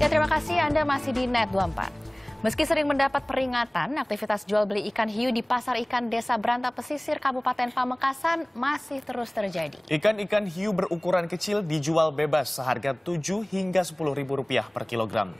Ya terima kasih Anda masih di Net 24. Meski sering mendapat peringatan, aktivitas jual beli ikan hiu di pasar ikan Desa Beranta Pesisir Kabupaten Pamekasan masih terus terjadi. Ikan-ikan hiu berukuran kecil dijual bebas seharga 7 hingga 10 ribu rupiah per kilogram.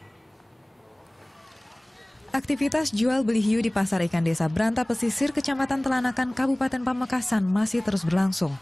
Aktivitas jual beli hiu di pasar ikan Desa Beranta Pesisir Kecamatan Telanakan Kabupaten Pamekasan masih terus berlangsung.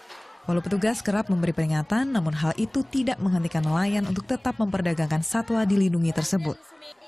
Walau petugas kerap memberi peringatan, namun hal itu tidak menghentikan nelayan untuk tetap memperdagangkan satwa dilindungi tersebut.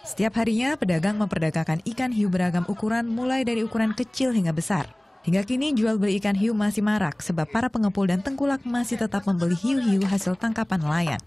Setiap harinya, pedagang memperdagangkan ikan hiu beragam ukuran mulai dari ukuran kecil hingga besar. Hingga kini jual beli ikan hiu masih marak sebab para pengepul dan tengkulak masih tetap membeli hiu-hiu hasil tangkapan nelayan.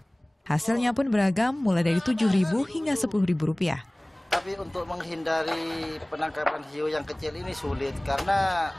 Hasilnya pun beragam mulai dari Rp7.000 hingga Rp10.000 rupiah. Tapi untuk menghindari penangkapan hiu yang kecil ini sulit karena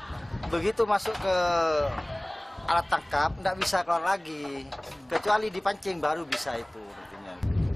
begitu masuk ke alat tangkap tidak bisa keluar lagi kecuali dipancing baru bisa itu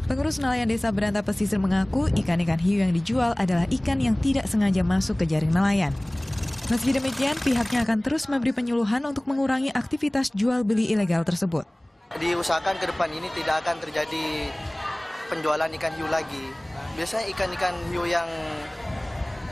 Pengurus nelayan desa Beranta Pesisir mengaku ikan-ikan hiu yang dijual adalah ikan yang tidak sengaja masuk ke jaring nelayan. Meski demikian, pihaknya akan terus memberi penyuluhan untuk mengurangi aktivitas jual beli ilegal tersebut. Diusahakan ke depan ini tidak akan terjadi penjualan ikan hiu lagi. Biasanya ikan-ikan hiu yang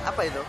apa itu?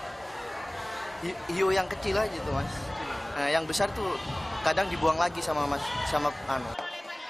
Hiu yang kecil aja tuh mas. Nah, yang besar tuh kadang dibuang lagi sama mas sama anu.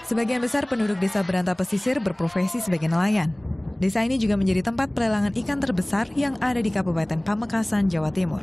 Sebagian besar penduduk desa Beranta Pesisir berprofesi sebagai nelayan. Desa ini juga menjadi tempat pelelangan ikan terbesar yang ada di Kabupaten Pamekasan, Jawa Timur.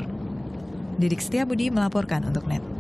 Didik Setiabudi melaporkan untuk NET.